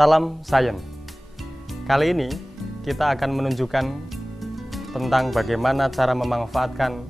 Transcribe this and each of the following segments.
Salam Sains. Kali ini kita akan menunjukkan tentang bagaimana cara memanfaatkan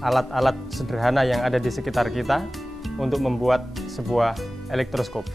alat-alat sederhana yang ada di sekitar kita untuk membuat sebuah elektroskop.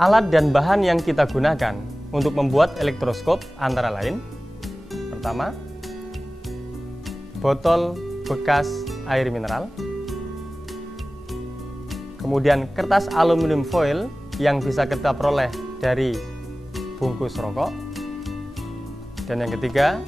Alat dan bahan yang kita gunakan untuk membuat elektroskop antara lain Pertama, botol bekas air mineral Kemudian kertas aluminium foil yang bisa kita peroleh dari bungkus rokok Dan yang ketiga,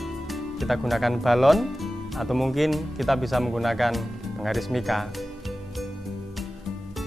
kita gunakan balon atau mungkin kita bisa menggunakan penggaris mika,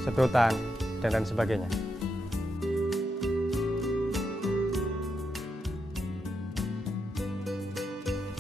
sedotan, dan lain sebagainya.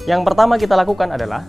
Yang pertama kita lakukan adalah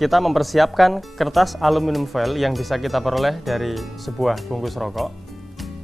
kita mempersiapkan kertas aluminium foil yang bisa kita peroleh dari sebuah bungkus rokok.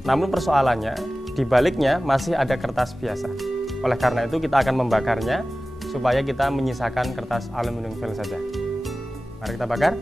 Namun persoalannya, di baliknya masih ada kertas biasa. Oleh karena itu kita akan membakarnya supaya kita menyisakan kertas aluminium foil saja. Mari kita bakar.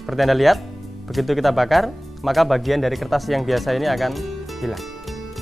Seperti Anda lihat, begitu kita bakar, maka bagian dari kertas yang biasa ini akan hilang.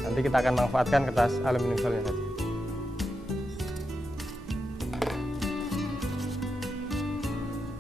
Nanti kita akan manfaatkan kertas aluminium foilnya saja.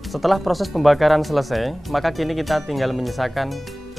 Setelah proses pembakaran selesai, maka kini kita tinggal menyisakan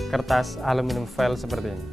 kertas aluminium foil seperti ini.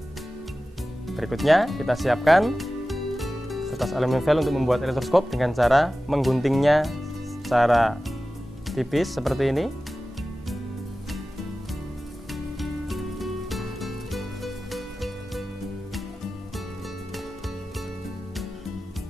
Berikutnya kita siapkan kertas aluminium foil untuk membuat elektroskop dengan cara mengguntingnya secara tipis seperti ini.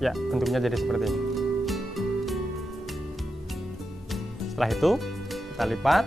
Ya, bentuknya jadi seperti ini. Setelah itu, kita lipat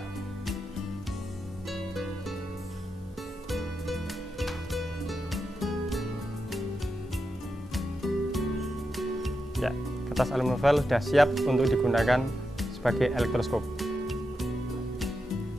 Ya, kertas aluminium foil sudah siap untuk digunakan sebagai elektroskop.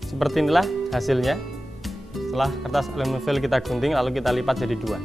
Seperti inilah hasilnya. Setelah kertas aluminium foil kita gunting lalu kita lipat jadi dua.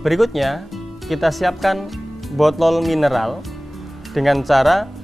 Berikutnya, kita siapkan botol mineral dengan cara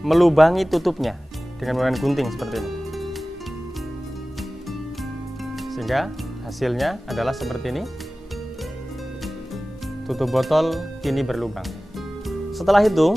melubangi tutupnya dengan menggunakan gunting seperti ini. Sehingga hasilnya adalah seperti ini. Tutup botol kini berlubang. Setelah itu,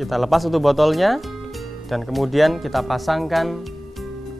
kita lepas tutup botolnya dan kemudian kita pasangkan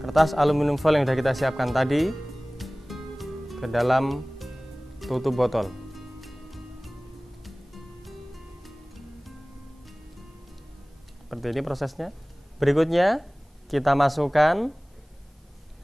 kertas aluminium foil yang sudah kita siapkan tadi ke dalam tutup botol. Seperti ini prosesnya. Berikutnya, kita masukkan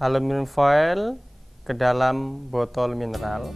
aluminium foil ke dalam botol mineral.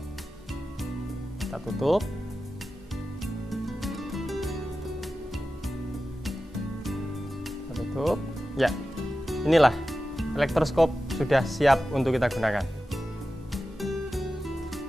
Kita tutup. Kita tutup. Ya, inilah elektroskop sudah siap untuk kita gunakan.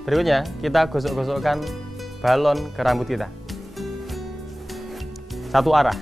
Berikutnya, kita gosok-gosokkan balon ke rambut kita. Satu arah.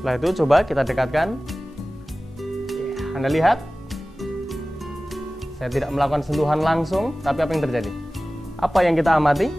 Setelah itu coba kita dekatkan. Anda lihat, saya tidak melakukan sentuhan langsung, tapi apa yang terjadi? Apa yang kita amati?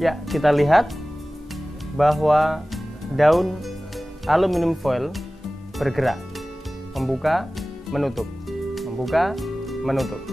Ya, kita lihat bahwa daun aluminium foil bergerak, membuka, menutup, membuka, menutup.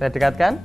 Saya dekatkan,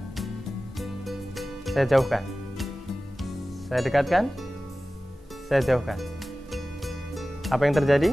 saya jauhkan. Saya dekatkan, saya jauhkan. Apa yang terjadi?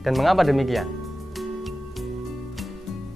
Dan mengapa demikian?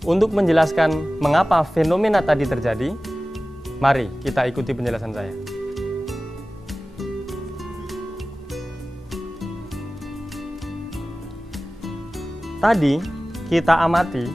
Untuk menjelaskan mengapa fenomena tadi terjadi, mari kita ikuti penjelasan saya. Tadi kita amati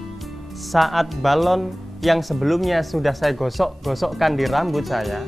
saat balon yang sebelumnya sudah saya gosok-gosokkan di rambut saya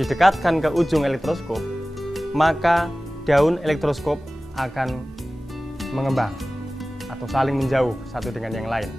didekatkan ke ujung elektroskop, maka daun elektroskop akan mengembang atau saling menjauh satu dengan yang lain.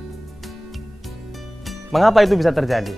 Mengapa itu bisa terjadi?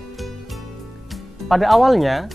Pada awalnya,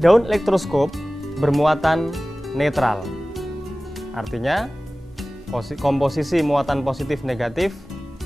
daun elektroskop bermuatan netral. Artinya, komposisi muatan positif negatif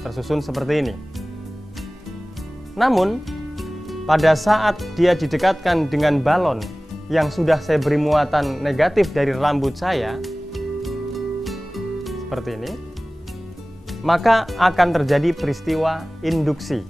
tersusun seperti ini. Namun, pada saat dia didekatkan dengan balon yang sudah saya beri muatan negatif dari rambut saya seperti ini, maka akan terjadi peristiwa induksi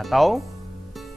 atau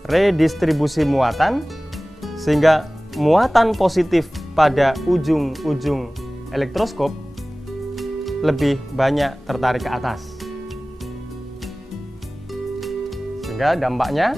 redistribusi muatan sehingga muatan positif pada ujung-ujung elektroskop lebih banyak tertarik ke atas. Sehingga dampaknya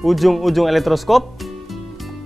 ujung-ujung elektroskop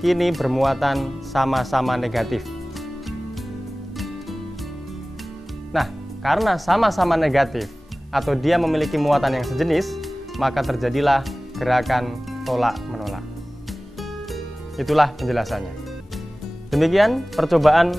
kini bermuatan sama-sama negatif. Nah, karena sama-sama negatif atau dia memiliki muatan yang sejenis, maka terjadilah gerakan tolak-menolak. Itulah penjelasannya. Demikian percobaan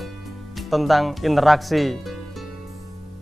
tentang interaksi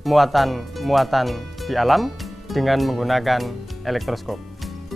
muatan-muatan di alam dengan menggunakan elektroskop.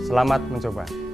Selamat mencoba.